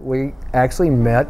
We actually met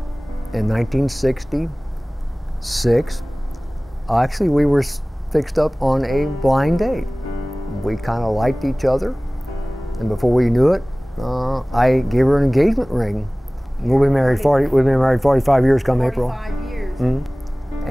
in 1966. Actually, we were fixed up on a blind date. We kind of liked each other, and before we knew it, uh, I gave her an engagement ring. We'll be married 40. We've been married 45 years come 45 April. years. Mhm.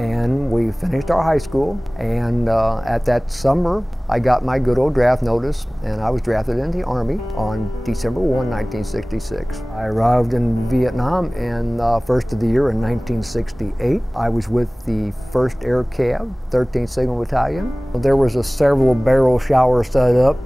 And we finished our high school, and uh, at that summer, I got my good old draft notice, and I was drafted into the Army on December 1, 1966. I arrived in Vietnam in uh, first of the year in 1968. I was with the 1st Air Cav, 13th Signal Battalion. There was a several barrel shower set up,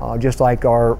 uh, just like our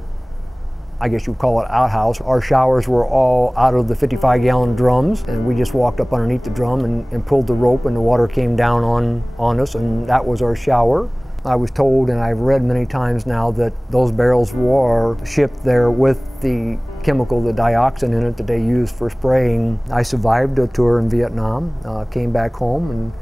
I guess you'd call it outhouse. Our showers were all out of the 55 gallon drums and we just walked up underneath the drum and, and, pulled the rope and the water came down on, on us and that was our shower. I was told and I've read many times now that those barrels were shipped there with the chemical, the dioxin in it that they use for spraying. I survived a tour in Vietnam, uh, came back home and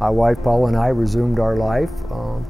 my wife Paula and I resumed our life uh,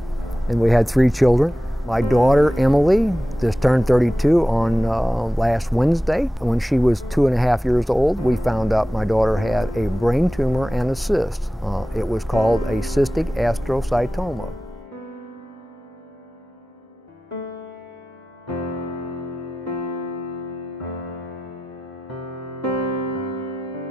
and we had three children. My daughter Emily just turned 32 on uh, last Wednesday. When she was two and a half years old, we found out my daughter had a brain tumor and a cyst. Uh, it was called a cystic astrocytoma.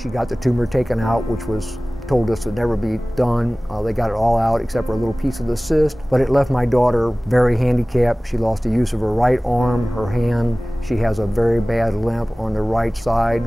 She got the tumor taken out, which was told us would never be done. Uh, they got it all out except for a little piece of the cyst, but it left my daughter very handicapped. She lost the use of her right arm, her hand. She has a very bad limp on the right side.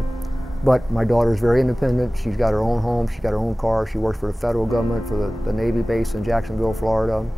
But my daughter is very independent. She's got her own home, she's got her own car. She works for the federal government, for the, the Navy base in Jacksonville, Florida.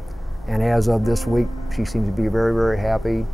And as of this week, she seems to be very, very happy.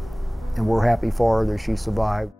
And we're happy for her that she survived.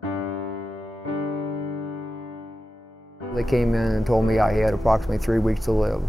They came in and told me I had approximately three weeks to live.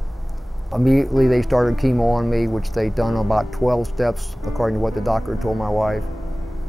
Immediately they started chemo on me, which they'd done about 12 steps, according to what the doctor told my wife.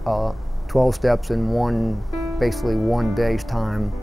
Uh, 12 steps in one, basically one day's time.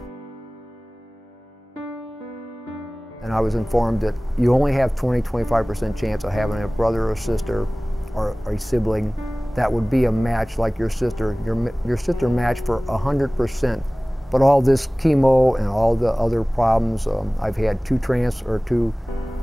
And I was informed that you only have 20, 25% chance of having a brother or sister or, or a sibling that would be a match like your sister. Your, your sister matched for 100% but all this chemo and all the other problems, um, I've had two trans or two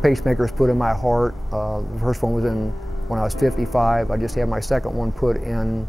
pacemakers put in my heart. Uh, the first one was in when I was 55. I just had my second one put in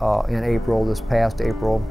uh, in April, this past April.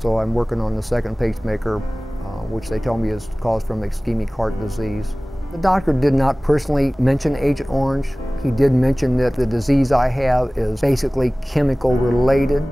So I'm working on the second pacemaker, uh, which they tell me is caused from ischemic heart disease. The doctor did not personally mention Agent Orange. He did mention that the disease I have is basically chemical related.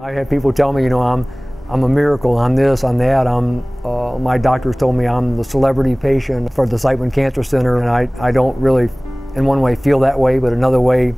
I had people tell me, you know, I'm, I'm a miracle, I'm this, I'm that. I'm, uh, my doctors told me I'm the celebrity patient for the Siteman Cancer Center, and I, I don't really, in one way, feel that way, but another way,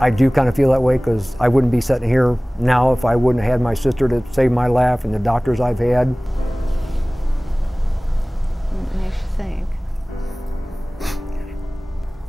I do kind of feel that way because I wouldn't be sitting here now if I wouldn't have had my sister to save my life and the doctors I've had. What makes you think?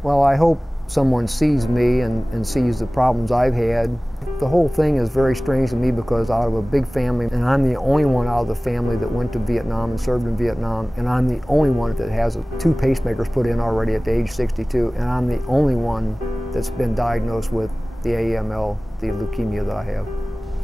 Well, I hope someone sees me and, and sees the problems I've had. The whole thing is very strange to me because out of a big family, and I'm the only one out of the family that went to Vietnam and served in Vietnam, and I'm the only one that has two pacemakers put in already at the age 62, and I'm the only one that's been diagnosed with the AML, the leukemia that I have.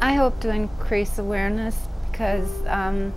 I hope to increase awareness because um,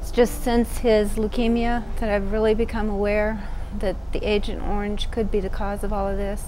it's just since his leukemia that I've really become aware that the Agent Orange could be the cause of all of this.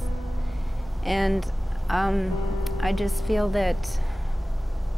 And um, I just feel that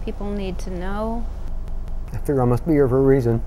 people need to know. I figure I must be here for a reason.